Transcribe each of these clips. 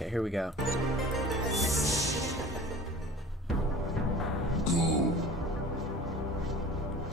Okay, here we go.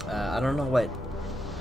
Uh, I don't know what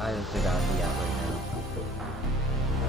either think I'll be at right now.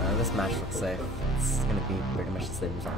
Uh, this match looks safe. It's gonna be pretty much the same result.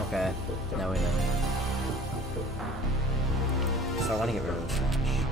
Okay, now we know. So I want to get rid of this match.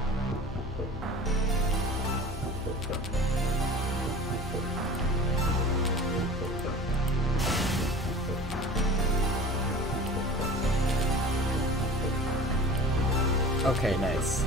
Okay, nice.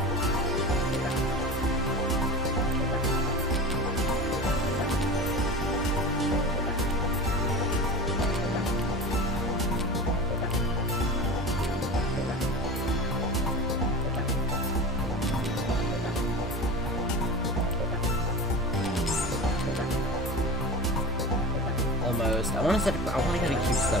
I want to set. I want to get a cute set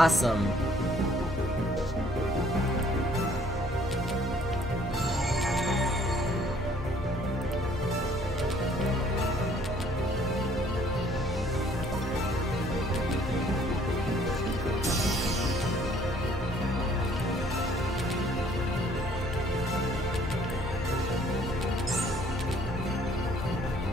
Awesome.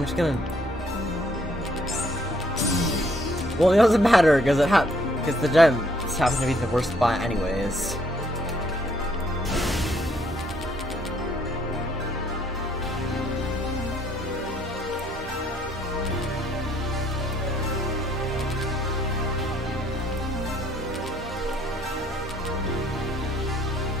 I'm just gonna... Well, it doesn't matter, because it ha because the gems happen to be the worst spot anyways.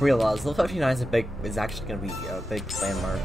Realized level 59 is a big is actually gonna be a big landmark.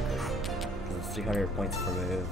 It's 300 points per move.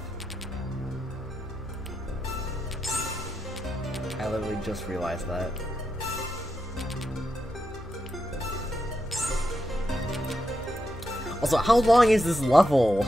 I literally just realized that. Also, how long is this level?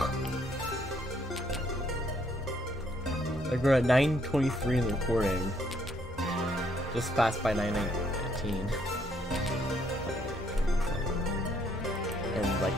like we're at 9.23 in the recording. Just passed by 9.19.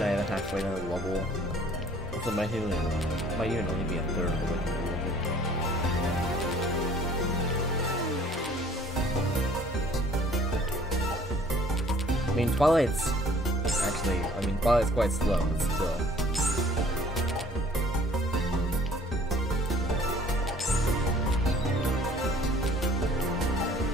and like not even halfway the level. So might even might even only be a third of the way through. I mean Twilight's actually I mean Twilight's quite slow, but still.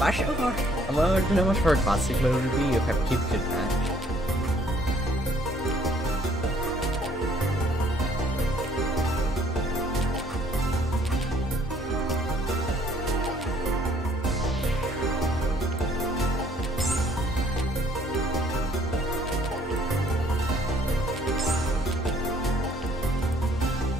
Know how much for classic mode be if I keep good match.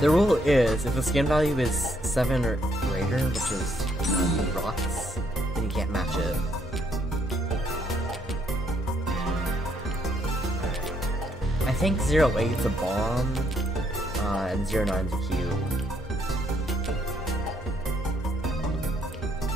The rule is, if the skin value is 7 or greater, which is rocks, then you can't match it. I think 08 is a bomb, uh, and 09 is a cube.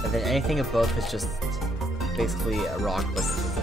And then anything above is just basically a rock invisible.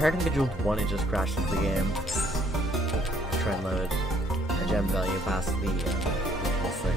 I heard individual one it just crashes the game. Try and load a gem value past the uh, six.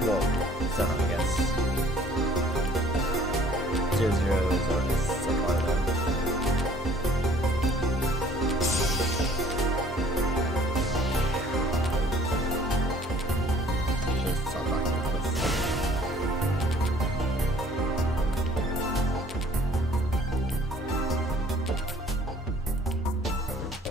Well, seven I guess. Zero zero zero is like all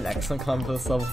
an excellent combo this level.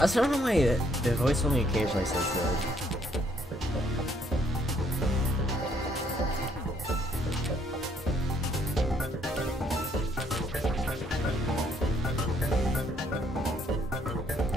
I don't know why the voice only occasionally says village.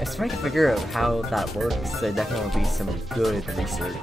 If I can figure out how that works, there definitely would be some good research.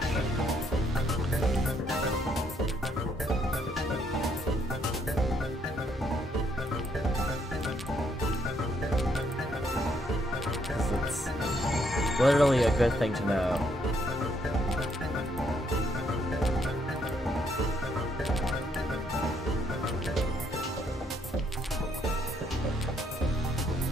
Literally a good thing to know.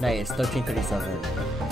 Nice, 1337.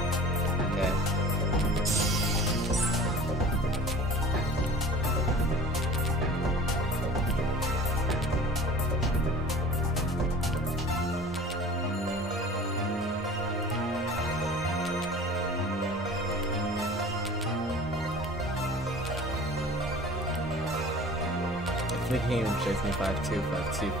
Game shows me 52, 52, 52.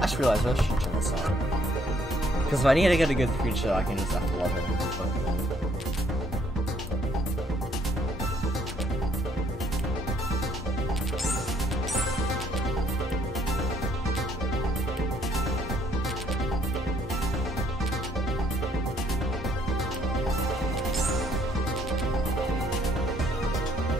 I just realized I should turn this on. Because if I need to get a good screenshot, I can just have to love it.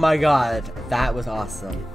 My god, that was awesome.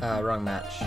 Uh, wrong match.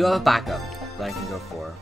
Do have a backup that I can go for.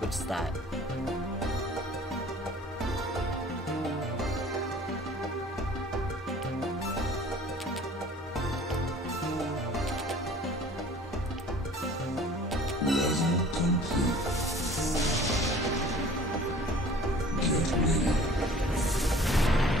Which is that.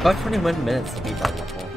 About 21 minutes to that level.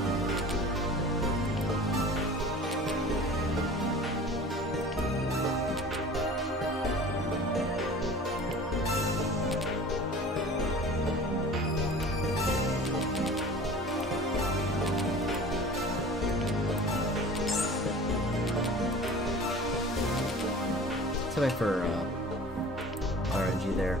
Wait for uh, RNG there.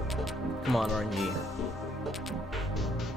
Come on, RNG.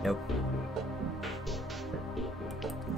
Nope.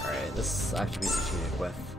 Alright, this actually be cheated with.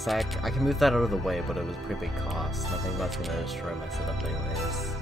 Sack, I can move that out of the way, but it was pretty big cost. I think that's gonna destroy my setup anyways.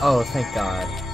oh, thank god.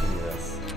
I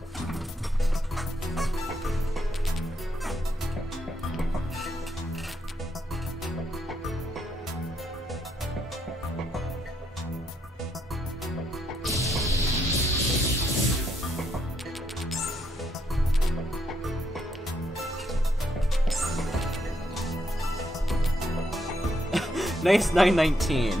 Nice 919.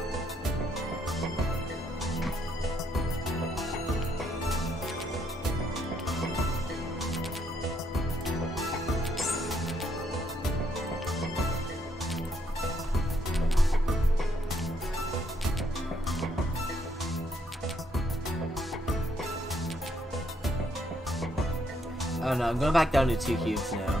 Oh no, I'm going back down to two cubes now.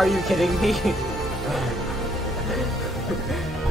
Are you kidding me?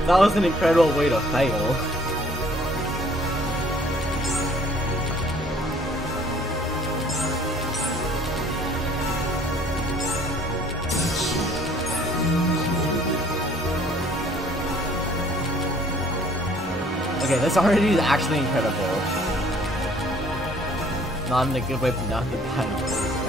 that was an incredible way to fail. Okay, this already is actually incredible. Not in a good way, but not in a bad way.